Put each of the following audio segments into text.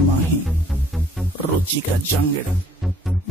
माही रुचि का जंगड़।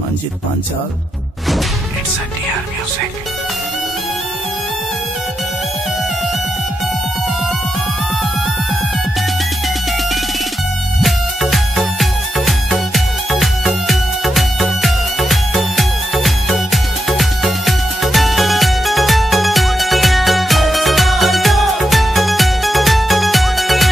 Manjit Panchal. It's a dear music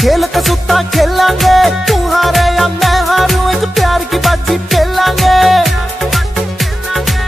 खेल कसूता खेलांगे। तू हारे या मैं हारू, एक प्यार की बाजी खेलांगे।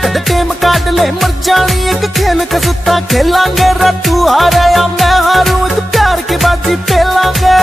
कद टेम काट ले मर जानी एक खेल कसूता खेलांगे। रे, तू हारे या मैं हारू, एक प्यार की बाजी खेलांगे।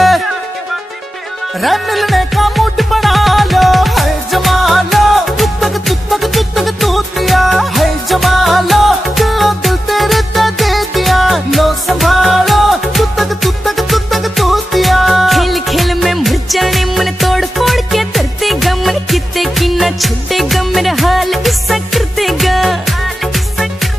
रे मिलने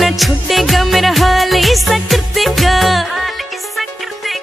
ना छूटेगा मेरा हाल ऐसा कर देगा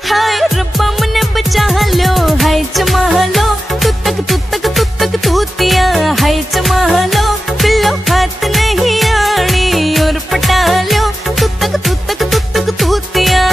हाय रब्बा मने बचा लो। हाय जमा लो। तू तक तू तक तू तक तूतिया। हाय जमा लो। बिल्लो हाथ नहीं आनी। और पटा लो। तू तक तू तक तू तक तूतिया।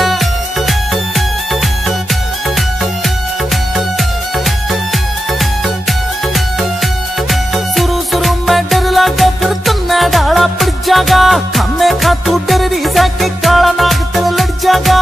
शुरू शुरू में डर लगा, फिर तन्ने डाला पड़ जागा खाने खा तू डर रही सा के काला नाग तेरे लड़ जागा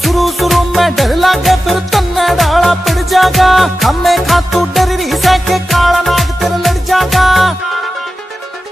शुरू शुरू में डर लगा फिर तन्ने डाला पड़ जागा खाने खा तू डर रही सा के काला नाग तेरे लड़ जागा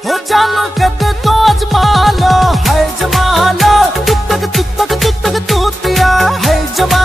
हो जानो कहते तो अजमा लो है जमा तू तक तू तक तू तक तूतिया है जमा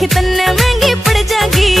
तो तन्ने महँगी पड़ जागी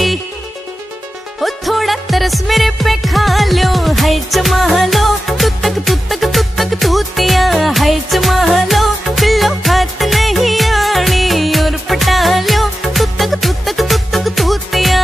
हो थोड़ा तरस मेरे पे खा लो। है जमा लो तू तक तू तक तू तक तूतिया। है जमा लो बिल्लो हाथ नहीं आनी। और पटा लो। तू तक तू तक तू तक तूतिया।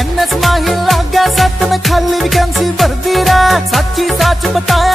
एनएस माही लागा सत में खाली वैकेंसी भरती रे। सच्ची सच जवानी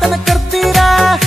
किसके नाम तन करती रह।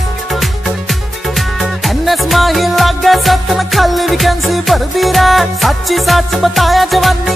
एनएस माही लागे सतन खाली वैकेंसी भरती रे सच्ची सच बताया जवानी